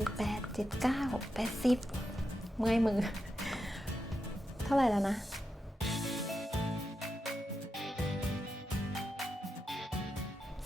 จ็ดแปดเจ็ดเก้าแปดสิบเมื่อยมือ เท่าไหร่แล้วนะ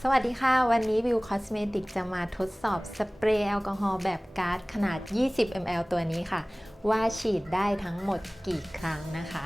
สวัสดีค่ะ วันนี้วิวคอสเมติกจะมาทดสอบสเปรย์แอลกอฮอล์แบบการ์ดขนาด 20 ml ตัวนี้ค่ะ ว่าฉีดได้ทั้งหมดกี่ครั้งนะคะ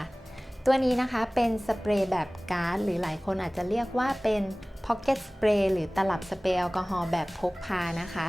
ตัวนี้นะคะเป็นสเปรย์แบบการ์ดหรือหลายคนอาจจะเรียกว่าเป็นพ็อกเก็ตสเปรย์หรือตลับสเปรย์แอลกอฮอล์แบบพกพานะคะ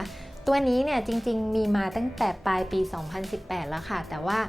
ตัวนี้เนี่ยจริงๆ มีมาตั้งแต่ปลายปี 2018 แล้วค่ะ แต่ว่า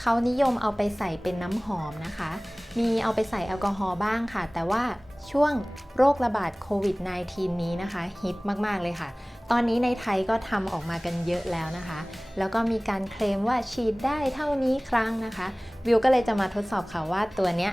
เขานิยมเอาไปใส่เป็นน้ำหอมนะคะ มีเอาไปใส่แอลกอฮอล์บ้างค่ะ แต่ว่าช่วงโรคระบาดโควิด -19 นี้นะคะฮิตมากๆเลยค่ะ ตอนนี้ในไทยก็ทำออกมากันเยอะแล้วนะคะ แล้วก็มีการเคลมว่าฉีดได้เท่านี้ครั้งนะคะ วิวก็เลยจะมาทดสอบค่ะว่าตัวเนี้ย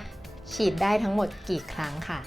ฉีดได้ทั้งหมดกี่ครั้งค่ะ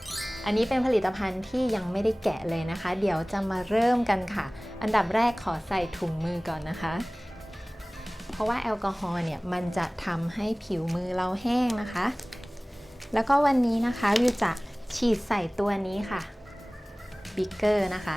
อันนี้เป็นผลิตภัณฑ์ที่ยังไม่ได้แกะเลยนะคะ เดี๋ยวจะมาเริ่มกันค่ะ อันดับแรกขอใส่ถุงมือก่อนนะคะ เพราะว่าแอลกอฮอล์เนี่ยมันจะทำให้ผิวมือเราแห้งนะคะ แล้วก็วันนี้นะคะวิวจะฉีดใส่ตัวนี้ค่ะบิ๊กเกอร์นะคะ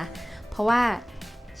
เพราะว่า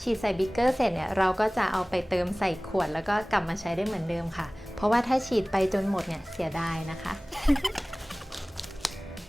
ฉีดใส่บิ๊กเกอร์เสร็จเนี่ยเราก็จะเอาไปเติมใส่ขวดแล้วก็กลับมาใช้ได้เหมือนเดิมค่ะ เพราะว่าถ้าฉีดไปจนหมดเนี่ยเสียดายนะคะ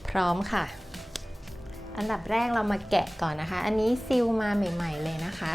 พร้อมค่ะ อันดับแรกเรามาแกะก่อนนะคะ อันนี้ซิลมาใหม่ ๆ เลยนะคะ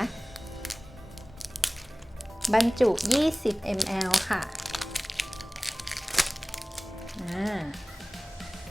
บรรจุ 20 ml ค่ะ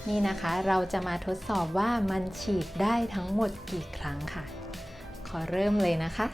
นี่นะคะเราจะมาทดสอบว่ามันฉีดได้ทั้งหมดกี่ครั้งค่ะ ขอเริ่มเลยนะคะ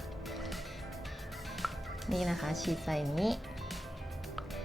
นี่นะคะฉีดใส่นี้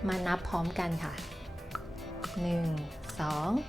มานับพร้อมกันค่ะ 1 2 3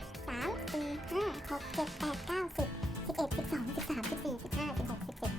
4 5 6 7 8 9 10 สิบเอ็ดสิบสองสิบสามสิบสี่สิบห้าสิบหกสิบเจ็ด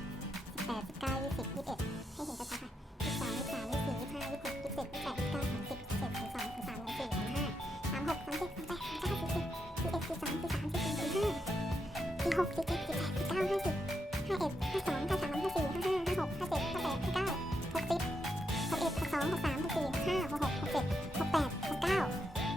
สิบแปดสิบเก้ายี่สิบยี่สิบเอ็ดให้เห็นชัดๆค่ะยี่สิบสองยี่สิบสามยี่สิบสี่ยี่สิบห้ายี่สิบหกยี่สิบเจ็ดยี่สิบแปดยี่สิบเก้าสามสิบสามเอ็ดสามสองสามสามสามสี่สามห้าสามหกสามเจ็ดสามแปดสามเก้าสี่สิบสี่เอ็ดสี่สองสี่สามสี่สี่สี่ห้าสี่หกสี่เจ็ดสี่แปดสี่เก้าห้าสิบห้าเอ็ดห้าสองห้าสามห้าสี่ห้าห้าห้าหกห้าเจ็ดห้าแปดห้าเก้าหกสิบหกเอ็ดหกสองหกสามหกสี่หกห้าหกหกหกเจ็ดหกแปดหกเก้า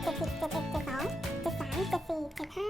เจ็ดสิบเจ็ดเอ็ดเจ็ดสองเจ็ดสามเจ็ดสี่เจ็ดห้า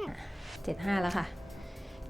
เมื่อยมือเท่าแล้วนะ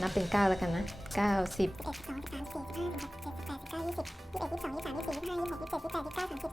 นับเป็น 9 แล้วกันนะ 9 10 11 12 13 14 15 16 17 18 19 20 21 22 23 24 25 26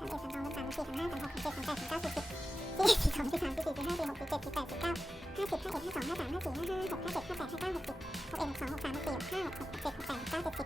27 28 29 30 31 32 33 34 35 36 37 38 39 40 41 42 43 44 45 46 47 48 49 50 51 52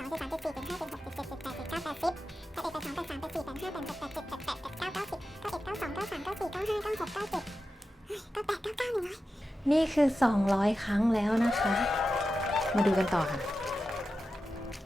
53 54 55 56 57 58 59 60 นี่คือ 200 ครั้งแล้วนะคะ มาดูกันต่อค่ะ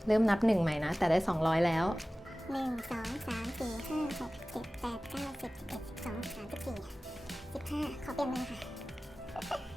เริ่มนับหนึ่งใหม่นะ แต่ได้ 200 แล้ว หนึ่งสองสามสี่ห้าหกเจ็ดแปดเก้าสิบสิบเอ็ดสิบสองสิบสามสิบสี่สิบห้าขอเปลี่ยนมือค่ะ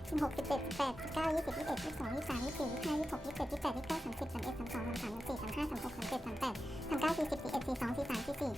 สิบหกสิบเจ็ดสิบแปดสิบเก้ายี่สิบยี่สิบเอ็ดยี่สิบสองยี่สิบสามยี่สิบสี่ยี่สิบห้ายี่สิบหกยี่สิบเจ็ดยี่สิบแปดยี่สิบเก้าสามสิบสามเอ็ดสามสองสามสามสามสี่สามห้าสามหกสามเจ็ดสามแปดสามเก้าสี่สิบสี่เอ็ดสี่สองสี่สามสี่สี่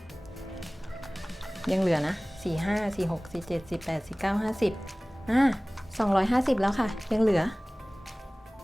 ยังเหลือนะ4 5 4 6 4 7 4 8 4 9 50 อ่า250แล้วค่ะ ยังเหลือ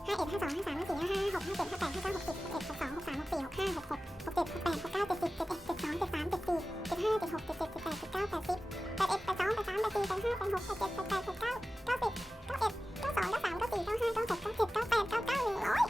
ห้าเอ็ดห้าสองห้าสามห้าสี่ห้าห้าหกห้าเจ็ดห้าแปดห้าเก้าหกสิบหกเอ็ดหกสองหกสามหกสี่หกห้าหกหกหกเจ็ดหกแปดหกเก้าเจ็ดสิบเจ็ดเอ็ดเจ็ดสองเจ็ดสามเจ็ดสี่เจ็ดห้าเจ็ดหกเจ็ดเจ็ดเจ็ดแปดเจ็ดเก้าแปดสิบแปดเอ็ดแปดสองแปดสามแปดสี่แปดห้าแปดหกแปดเจ็ดแปดแปดแปดเก้าเก้าสิบเก้าเอ็ดเก้าสองเก้าสามเก้าสี่เก้าห้าเก้าหกเก้าเจ็ดเก้าแปดเก้าเก้าหนึ่งร้อย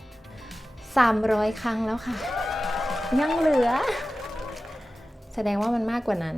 300ครั้งแล้วค่ะ ยังเหลือ แสดงว่ามันมากกว่านั้น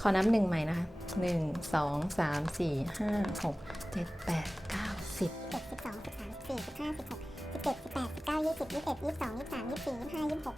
ขอนับหนึ่งใหม่นะคะ 1 2 3 4 5 6 7 8 9 10สิบเอ็ดสิบสองสิบสามสิบสี่สิบห้าสิบหกสิบเจ็ดสิบแปดสิบเก้ายี่สิบยี่สิบเอ็ดยี่สิบสองยี่สิบสามยี่สิบสี่ยี่สิบห้ายี่สิบหก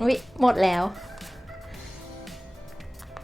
อุ๊ยหมดแล้ว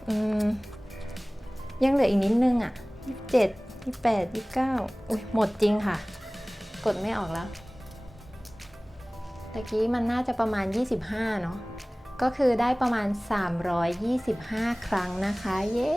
อืม ยังเหลืออีกนิดนึงอะยี่สิบเจ็ดยี่สิบแปดยี่สิบเก้าอุ้ยหมดจริงค่ะ กดไม่ออกแล้วตะกี้มันน่าจะประมาณ 25 เนาะ ก็คือได้ประมาณ 325 ครั้งนะคะ เย้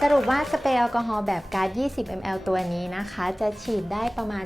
สรุปว่าสเปรย์แอลกอฮอล์แบบการ์ด 20 ml ตัวนี้นะคะ จะฉีดได้ประมาณ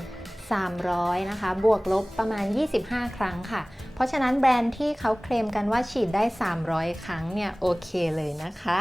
300 นะคะ บวกลบประมาณ 25 ครั้งค่ะ เพราะฉะนั้นแบรนด์ที่เขาเคลมกันว่าฉีดได้ 300 ครั้งเนี่ย โอเคเลยนะคะ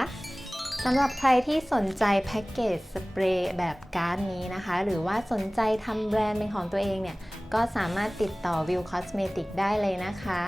สำหรับใครที่สนใจแพ็กเกจสเปรย์แบบการ์ดนี้นะคะ หรือว่าสนใจทำแบรนด์เป็นของตัวเองเนี่ย ก็สามารถติดต่อ View Cosmetic ได้เลยนะคะ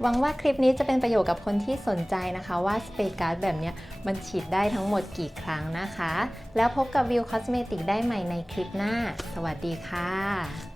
หวังว่าคลิปนี้จะเป็นประโยชน์กับคนที่สนใจนะคะ ว่าสเปรย์การ์ดแบบเนี้ยมันฉีดได้ทั้งหมดกี่ครั้งนะคะ แล้วพบกับ View Cosmetic ได้ใหม่ในคลิปหน้า สวัสดีค่ะ